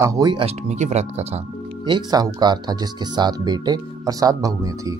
अहोई अष्टमी की व्रत कथा। एक साहूकार था जिसके सात बेटे और सात बहुएँ थी।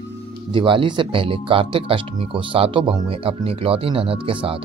दिवाली से पहले कार्तिक अष्टमी को सातों बहुएँ अपनी इकलौती ननद के साथ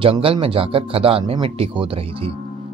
जंगल में जाकर खदान में मिट्टी खोद रही थी।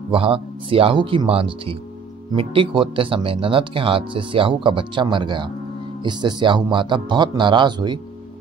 वहाँ सियाहू की मांद थी। मिट्टी खोदते समय ननद के हाथ से सियाहू का बच्चा मर गया। इससे सियाहू माता बहुत नाराज़ हुई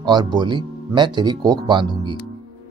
और बोली, मैं तेरी कोख बांधूँगी।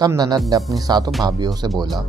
तब ननद ने अपनी सातों भाभीियों से बोला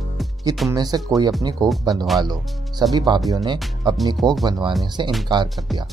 कि तुम में से कोई अपनी कोख बंधवा लो। सभी भाभीियों ने अपनी कोख बंधवाने से इनकार कर दिया।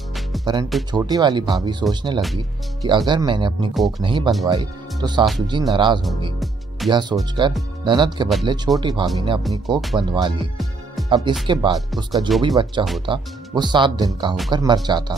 परंतु छोटी वाली भाभी सोचने लगी कि अगर मैंने अपनी कोख नहीं बंधवाई तो सासू जी नाराज़ होंगी। यह सोचकर ननद के बदले छोटी भाभी ने अपनी कोख बंधवा ली। अब इसके बाद उसका जो भी बच्चा होता, वो सात दिन का होकर मर जाता।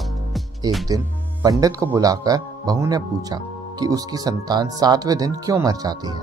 एक दिन पंडित को बुलाकर बहू ने पूछा कि उसकी संतान सातवें दिन क्यों मर जाती है?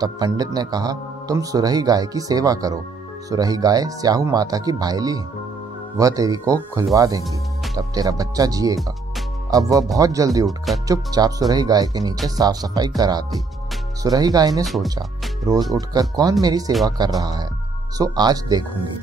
तब पंडित ने कहा तुम सुरही गाय की सेवा करो। सुरही गाय स्याहू माता की भाईली है। वह तेरी को खुलवा देंगी, तब तेरा बच्चा जिएगा। अब वह बहुत जल्दी उठकर चुपचाप सुरही गाय के नीचे साफ़ सफ़ाई कराती। सुरही गाय ने सोचा, रोज उठकर कौन मेरी सेवा कर रहा है? सो आज देखूँगी।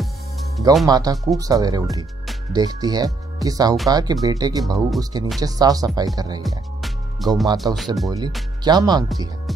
गौ माता खूब सवेरे उठी। देखती है कि साहूकार के बेटे की बहू उसके नीचे साफ़ सफ़ाई कर रही है। गौ माता उससे बोली, क्या मांगती है?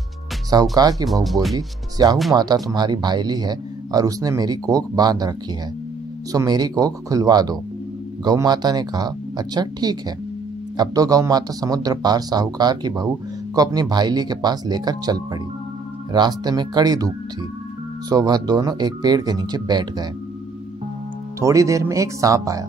साहूकार की बहू बोली, स्याहू माता तुम्हारी भाईली है और उसने मेरी कोख बाँध रखी है, सो मेरी कोख खुलवा दो। गौ माता ने कहा अच्छा ठीक है। अब तो गौ माता समुद्र पार साहूकार की बहू को अपनी भाईली के पास लेकर चल पड़ी। रास्ते में कड़ी धूप थी, सो वह दोनों एक पेड़ के नीचे बैठ गए। थोड़ी देर में एक सांप आया।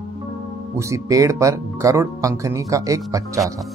उसी पेड़ पर गरुड़ पंखनी का एक बच्चा था।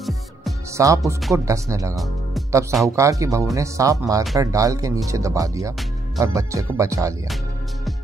सांप उसको डसने लगा। तब साहूकार की बहू ने सांप मारकर डाल के नीचे दबा दिया और बच्चे को बचा लिया।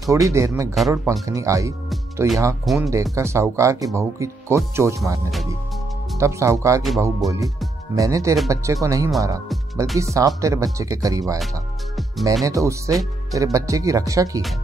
थोड़ी देर में गरुड़ पंखनी आई तो यहाँ खून देखकर साहूकार की बहू की को चोच मारने लगी। तब साहूकार की बहू बोली, मैंने तेरे बच्चे को नहीं मारा, बल्कि सांप तेरे बच्चे के करीब आया था। मैंने तो उससे तेरे बच्चे की रक्षा की है।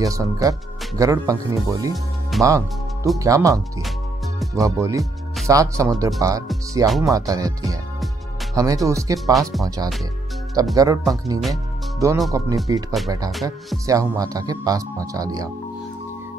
यह सुनकर गरुड़ पंखनी बोली, मांग, तू क्या मांगती है? वह बोली, सात समुद्र पार सियाहू माता रहती है। हमें तो उसके पास पहुँचा दे। तब गरुड़ पंखनी ने दोनों को अपनी पीठ पर बैठाकर स्याहू माता के पास पहुँचा दिया।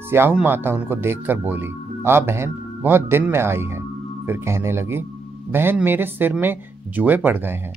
स्याहू माता उनको देखकर बोली, आ बहन, बहुत दिन में आई है। फिर कहने लगी, बहन, मेरे सिर में जुए पड़ गए हैं।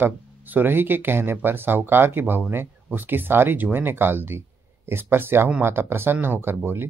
तब सुरही के कहने पर साहूकार की बहू ने उसकी सारी जुएँ निकाल दी। इस पर स्याहू माता प्रसन्न होकर बोली,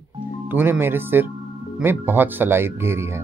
तूने मेरे सिर में बहुत सलाई घेरी है,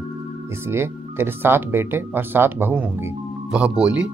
इसलिए तेरे सात बेटे और सात बहू होंगी। वह बोली,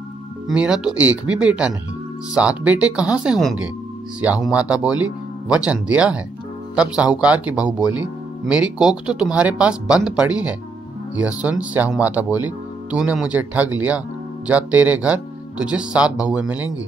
मेरा तो एक भी बेटा नहीं, सात बेटे कहाँ से होंगे? स्याहू माता बोली, वचन दिया है। तब साहूकार की बहू बोली, मेरी कोख तो तुम्हारे पास बंद पड़ी है। यह सुन स्याहू माता बोली, तूने मुझे ठग लिया, जा तेरे घर, तुझे सात बहुएँ मिलेंगी।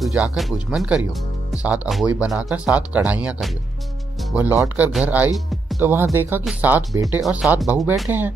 तू जाकर उजमन करियो, सात अहोई बनाकर सात कढ़ाइया करियो। वह लौटकर घर आई तो वहाँ देखा कि सात बेटे और सात बहू बैठे हैं।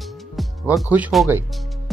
वह खुश हो गई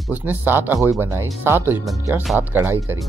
उसने सात अहोई बनाई, सात उजमन की और सात कढ़ाई करी।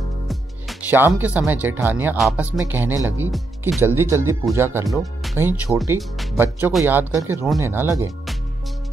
शाम के समय जेठानिया आपस में कहने लगी कि जल्दी जल्दी पूजा कर लो, कहीं छोटी बच्चों को याद करके रोने ना लगे।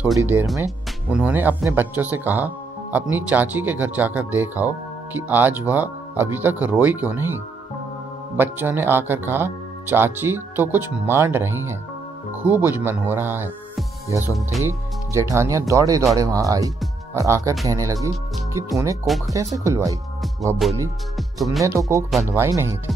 थोड़ी देर में उन्होंने अपने बच्चों से कहा, अपनी चाची के घर जाकर देखाओ कि आज वह अभी तक रोई क्यों नहीं? बच्चों ने आकर कहा, चाची तो कुछ मांड रही हैं, खूब उजमन हो रहा है। यह सुनते ही जेठानिया दौड़े दौड़े वहाँ आई। और आकर कहने लगी कि तूने कोख कैसे खुलवाई? वह बोली, तुमने तो कोख बंधवाई नहीं थी।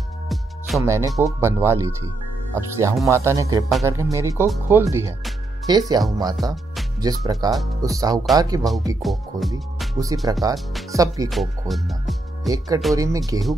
सो मैंने कोक बंधवा ली थी। अब स्याहू माता ने कृपा करके मेरी कोख खोल दी है। हे स्याहू माता, जिस प्रकार उस साहूकार की बहू की कोख खोली, उसी प्रकार सबकी कोक खोलना। एक कटोरी में गेहूँ